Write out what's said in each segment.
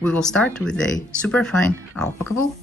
We will start with a superfine alpaca wool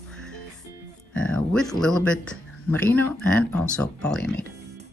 uh, with a little bit merino and also polyamide.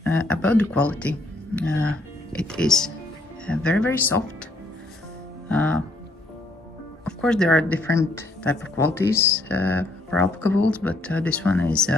Uh, about the quality, uh, it is uh, very very soft. Uh, of course, there are different type of qualities uh, for alpaca wools, but this one is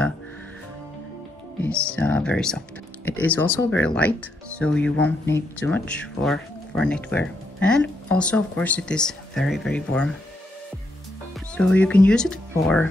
is very soft. It is also very light, so you won't need too much for for knitwear. And also, of course, it is very very warm. So you can use it for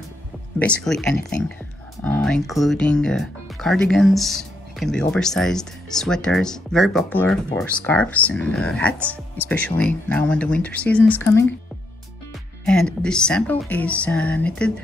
basically anything, uh, including uh, cardigans, it can be oversized sweaters, very popular for scarves and uh, hats, especially now when the winter season is coming. And this sample is uh, knitted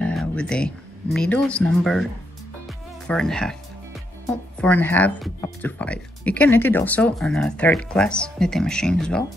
uh, with a needles number four and a half. Well, four and a half up to five. You can knit it also on a third class knitting machine as well.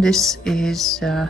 This is uh,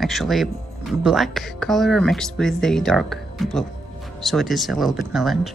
actually black color mixed with a dark blue, so it is a little bit melange.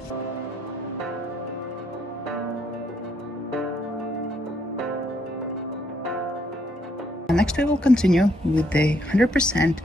Next we will continue with the 100%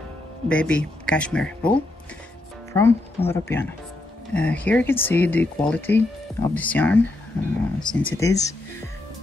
baby cashmere wool from Loro Piana. Uh, here you can see the quality of this yarn uh, since it is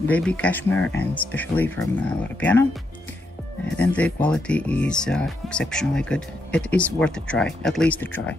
baby cashmere and especially from uh, Loro Then the quality is uh, exceptionally good. It is worth a try, at least a try.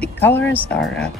The colors are uh,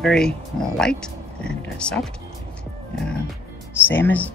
very uh, light and uh, soft, uh, same as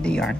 the yarn.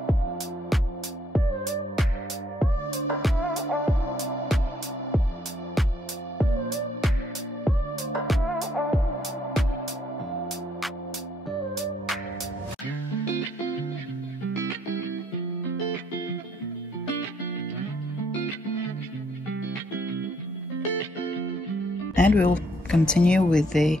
And we'll continue with the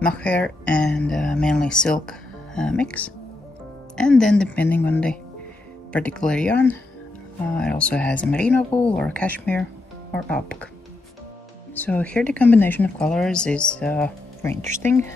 mohair and uh, mainly silk uh, mix. And then depending on the particular yarn uh, it also has a merino wool or cashmere or alpaca so here the combination of colors is uh, very interesting.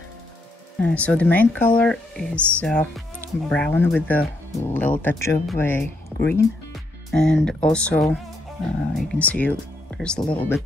Uh, so the main color is uh, brown with a little touch of a green. And also you can see there's a little bit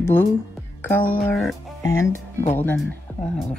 blue color and golden uh,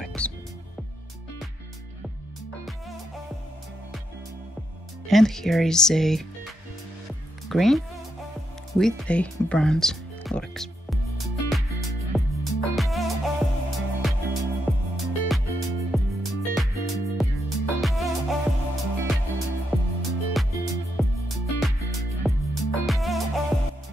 And here is a green with a bronze lurex.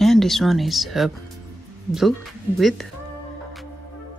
And this one is a blue with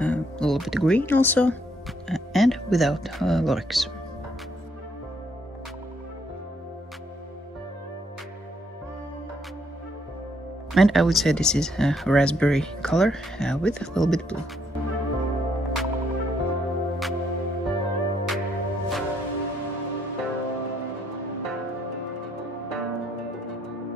uh, a little bit green also uh, and without uh. And I would say this is a raspberry color uh, with a little bit blue.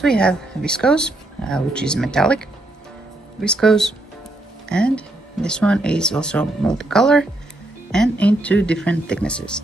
Next we have viscose, uh, which is metallic viscose, and this one is also multicolor and in two different thicknesses.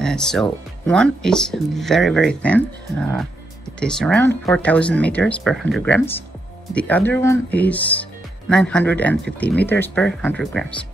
Uh, so one is very very thin, uh, it is around 4000 meters per 100 grams. The other one is 950 meters per 100 grams.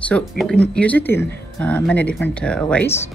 So you can use it in uh, many different uh, ways.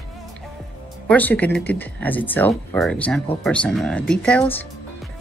Of course, you can knit it as itself, for example, for some uh, details,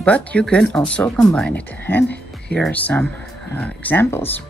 but you can also combine it. And here are some uh, examples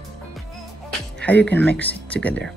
how you can mix it together.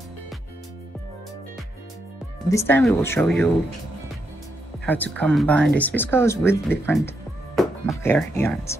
This time we will show you how to combine this viscose with different mohair yarns.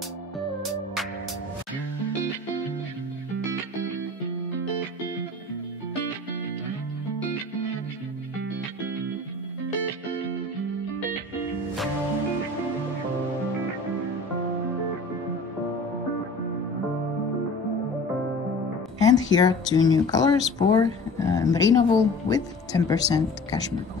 And here are two new colors for uh, merino wool with 10% cashmere wool.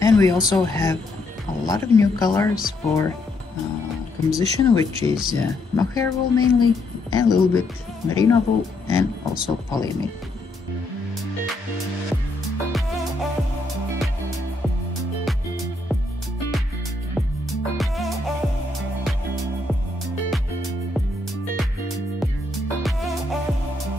And we also have a lot of new colors for uh, composition, which is uh, mohair wool mainly, a little bit merino wool, and also polyamide.